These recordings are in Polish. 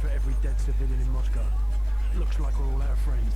for every dead civilian in Moscow. Looks like we're all out of friends.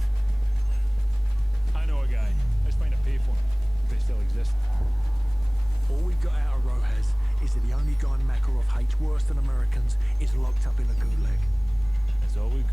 I know a guy. Let's find a payphone. If they still exist. All we got out of Rojas is that the only guy Makarov hates worse than Americans is locked up in a gulag. That's all we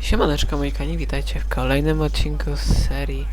Siemaneczko moi kani, witajcie w kolejnym odcinku z serii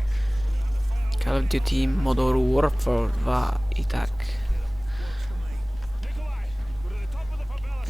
Call of Duty Modern Warfare 2 i tak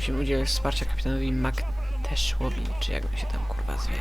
Musimy udzielić wsparcia kapitanowi Makteszłowi, czy jak on się tam kurwa zwie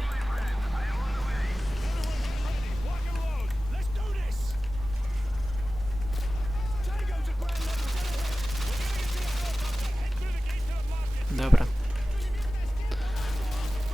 Dobra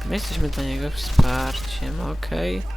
My jesteśmy dla niego wsparciem, okej.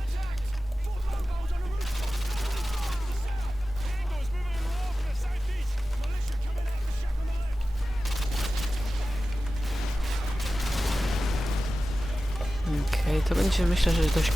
Okej, to będzie myślę, że dość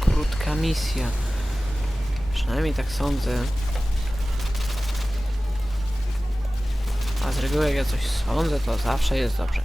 krótka misja. Przynajmniej tak sądzę. A z reguły jak ja coś sądzę, to zawsze jest dobrze.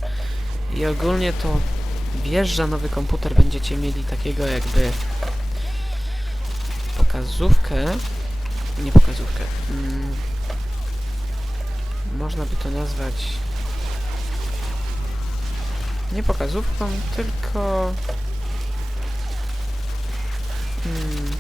I ogólnie to wjeżdża nowy komputer, będziecie mieli takiego jakby pokazówkę, nie pokazówkę, mm, można by to nazwać nie pokazówką, tylko mm,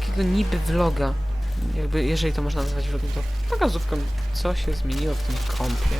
takiego niby vloga, jakby, jeżeli to można nazwać vlogiem, to pokazówką, co się zmieniło w tym kompie.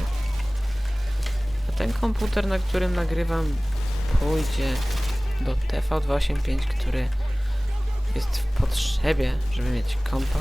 A ten komputer, na którym nagrywam, pójdzie do TV285, który jest w potrzebie, żeby mieć kompa.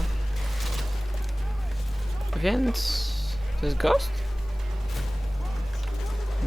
Więc... To jest Ghost?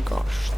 Ghost.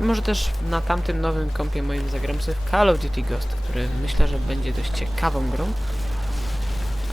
I może też na tamtym nowym kompie moim zagram sobie w Call of Duty Ghost, który myślę, że będzie dość ciekawą grą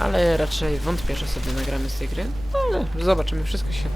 ale raczej wątpię, że sobie nagramy z tej gry. Ale zobaczymy, wszystko się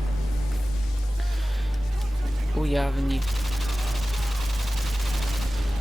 ujawni.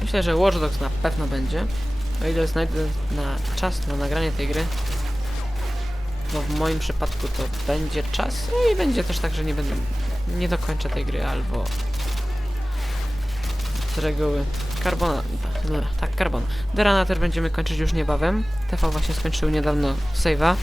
Myślę, że Watch Dogs na pewno będzie. O ile znajdę na czas na nagranie tej gry, bo w moim przypadku to będzie czas no i będzie też tak, że nie będę, nie dokończę tej gry albo z reguły Carbona, tak, Carbon. Derana też będziemy kończyć już niebawem. TV właśnie skończył niedawno save'a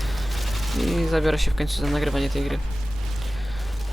i zabiorę się w końcu za nagrywanie tej gry.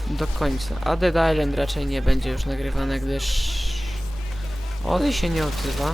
Do końca. A Dead Island raczej nie będzie już nagrywane, gdyż Ody się nie odzywa.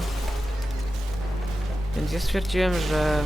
Więc ja stwierdziłem, że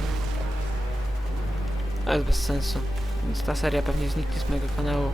to jest bez sensu. Więc ta seria pewnie zniknie z mojego kanału.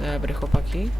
Dobry chłopaki.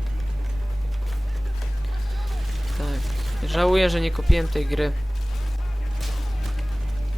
Tak. Żałuję, że nie kupiłem tej gry.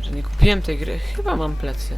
Że nie kupiłem tej gry. Chyba mam plecy.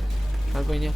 Albo nie.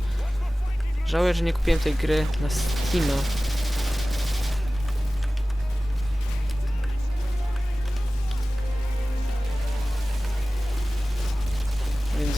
Żałuję, że nie kupiłem tej gry na Steama.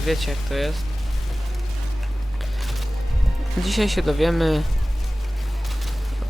Wiecie jak to jest. Dzisiaj się dowiemy.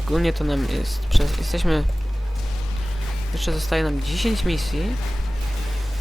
Ogólnie to nam jest. Przez, jesteśmy jeszcze zostaje nam 10 misji.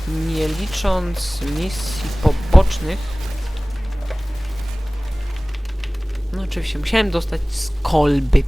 Nie licząc misji pobocznych. No oczywiście, musiałem dostać z kolby.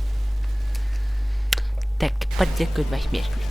Tak, bardzo kurwa śmiesznie.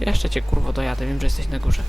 Jeszcze cię kurwo dojadę, wiem, że jesteś na górze.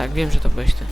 Tak, wiem, że to byłeś ty.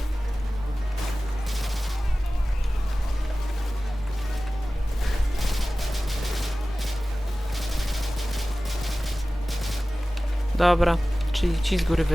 Dobra, czyli ci z góry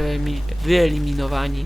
wyeliminowani.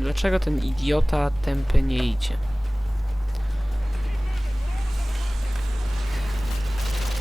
Dlaczego ten idiota tępy nie idzie?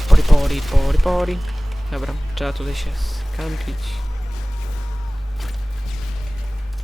Pori, pori, pori, pori. Dobra, trzeba tutaj się skampić.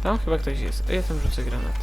Tam chyba ktoś jest. A ja tam rzucę granat.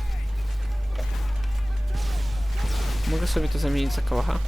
Mogę sobie to zamienić za kołacha?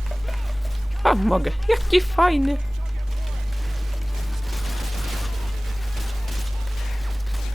A, mogę. Jaki fajny!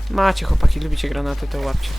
Macie chłopaki, lubicie granaty, to łapcie.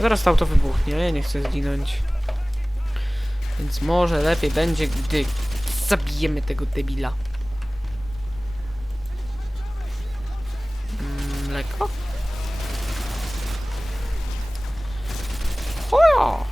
Zaraz to auto wybuchnie, ja nie chcę zginąć. Więc może lepiej będzie, gdy zabijemy tego debila. Mm, Mleko? Hoja!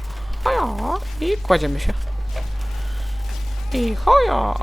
Hoja! I kładziemy się. I hoja!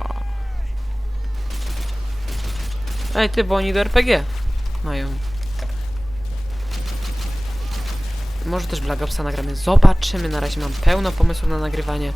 Ej ty, bo oni do RPG mają. Może też Black Opsa nagramy. Zobaczymy. Na razie mam pełno pomysłów na nagrywanie.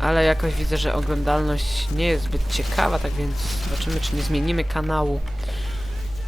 Ale jakoś widzę, że oglądalność nie jest zbyt ciekawa, tak więc zobaczymy, czy nie zmienimy kanału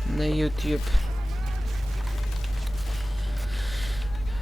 na YouTube.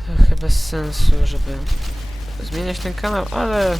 Trochę bez sensu, żeby zmieniać ten kanał, ale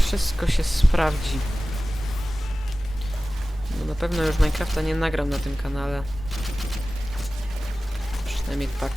wszystko się sprawdzi. No na pewno już Minecrafta nie nagram na tym kanale. Przynajmniej tak.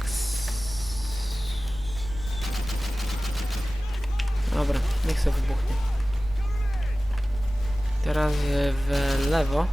Dobra, niech sobie wybuchnie. Teraz w lewo.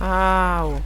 Au.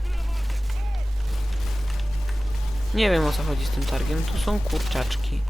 Nie wiem o co chodzi z tym targiem. Tu są kurczaczki.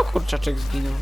O, kurczaczek zginął.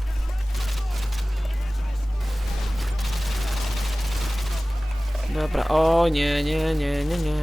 Dobra, o nie, nie, nie, nie, nie.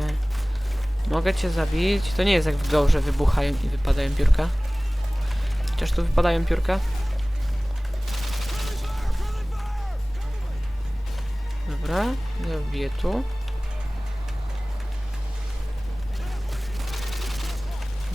Mogę cię zabić? To nie jest jak w Go, że wybuchają i wypadają piórka. Chociaż tu wypadają piórka. Dobra, ja wbiję tu.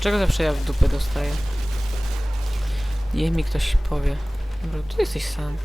Dlaczego zawsze ja w dupę dostaję? Niech mi ktoś powie. Dobra, tu jesteś sam.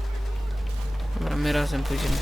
Dobra, my razem pójdziemy.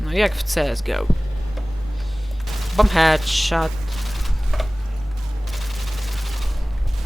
No jak w CSGO. Bomb headshot.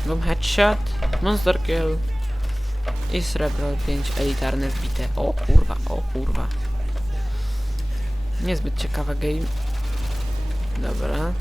Bomb headshot. Monster kill. I srebro 5 elitarne wbite. O kurwa, o kurwa. Niezbyt ciekawa game. Dobra.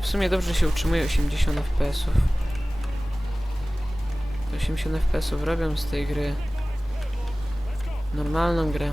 W sumie dobrze się utrzymuje 80 FPS-ów. 80 FPS-ów robią z tej gry normalną grę.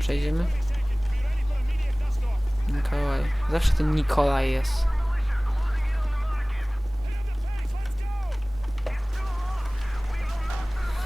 Przejdziemy? Mikołaj. Zawsze ten Nikolaj jest.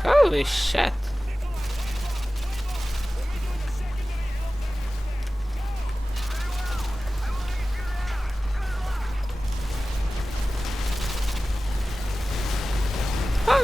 Holy shit.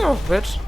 Hang off, bitch.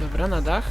Dobra, na dach.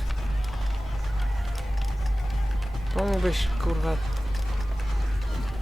Pomógłbyś, kurwa...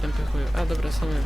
Tępy chuju. A, dobra, zrobić.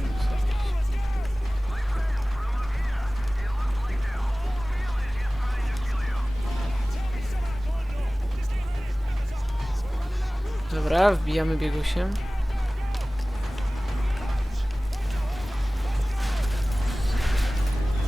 Dobra, wbijamy biegusiem.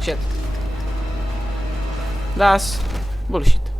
Shit. Das. Bullshit.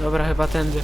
Dobra, chyba tędy.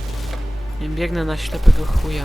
Nie biegnę na ślepego chuja.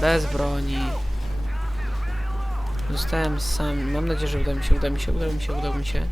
Bez broni. Zostałem sam. Mam nadzieję, że uda mi się, uda mi się, uda mi się, uda mi się.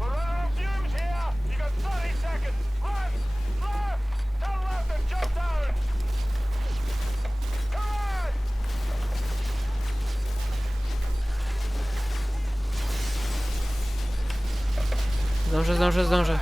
Zdążę, zdążę, zdążę.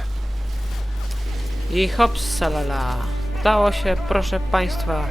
I hop, salala. Udało się, proszę państwa.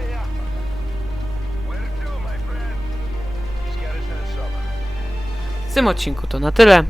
W tym odcinku to na tyle.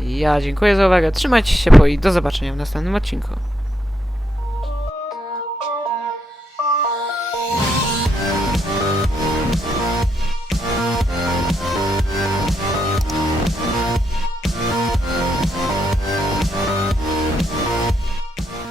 Ja dziękuję za uwagę. Trzymajcie się ciepło i do zobaczenia w następnym odcinku.